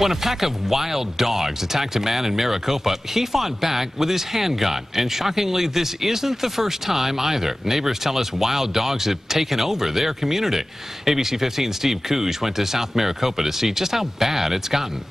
When a pack of wild dogs attacked a man in Maricopa, he fought back with his handgun. And shockingly, this isn't the first time either. Neighbors tell us wild dogs have taken over their community. ABC 15 Steve Cooge went to South Maricopa to see just how bad it's gotten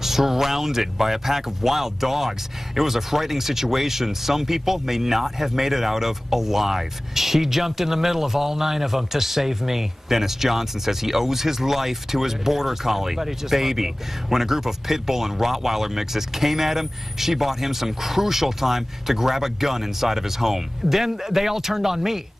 surrounded by a pack of wild dogs. It was a frightening situation some people may not have made it out of alive. She jumped in the middle of all nine of them to save me. Dennis Johnson says he owes his life to his border collie, Baby. When a group of pit bull and Rottweiler mixes came at him, she bought him some crucial time to grab a gun inside of his home. Then they all turned on me.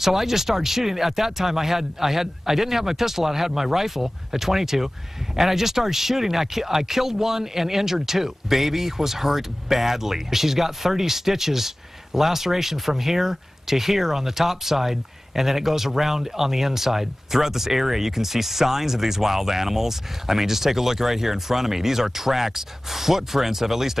So I just started shooting. At that time, I had, I had, I didn't have my pistol out. I had my rifle at 22, and I just started shooting. I, ki I killed one and injured two. Baby was hurt badly. She's got 30 stitches, laceration from here to here on the top side, and then it goes around on the inside. Throughout this area, you can see signs of these wild animals. I mean, just take a look right here in front of me. These are tracks, footprints of at least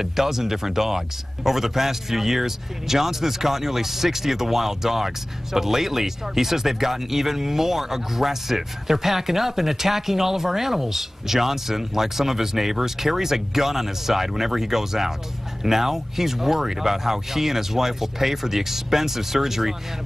a dozen different dogs. Over the past few years, Johnson has caught nearly 60 of the wild dogs. But lately, he says they've gotten even more aggressive. They're packing up and attacking all of our animals. Johnson, like some of his neighbors, carries a gun on his side whenever he goes out. Now, he's worried about how he and his wife will pay for the expensive surgery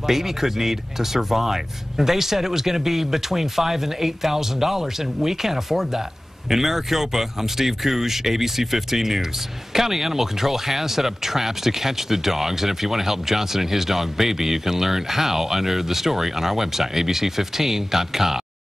baby could need to survive. They said it was going to be between five and eight thousand dollars, and we can't afford that. In Maricopa, I'm Steve Cooge, ABC 15 News. County Animal Control has set up traps to catch the dogs, and if you want to help Johnson and his dog Baby, you can learn how under the story on our website, abc15.com.